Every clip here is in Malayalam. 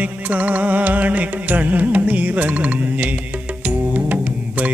കാണെ കാണെ കണ്ണിറഞ്ഞെ പൂമ്പൈതൽ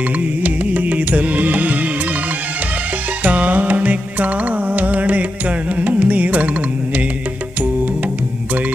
കാണെ കാണെ കണ്ണിറഞ്ഞ് പൂമ്പൈതൽ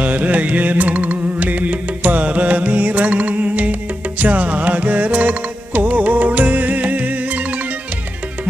അരയനുള്ളിൽ പറനിറഞ്ഞ് ചാകരക്കോൾ.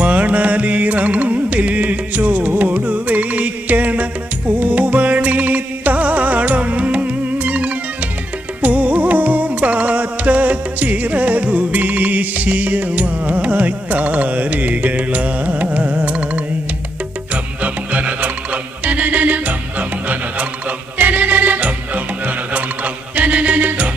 മണലിറമ്പിൽ ചോടുവയ്ക്കണ പൂമ്പാറ്റ ചിറകു വീശിയ വായ്ത്താരികളായി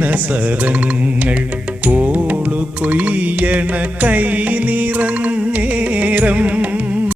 ദിനസരങ്ങൾ കോളു കൊയ്യണ കൈ നിറഞ്ഞേരം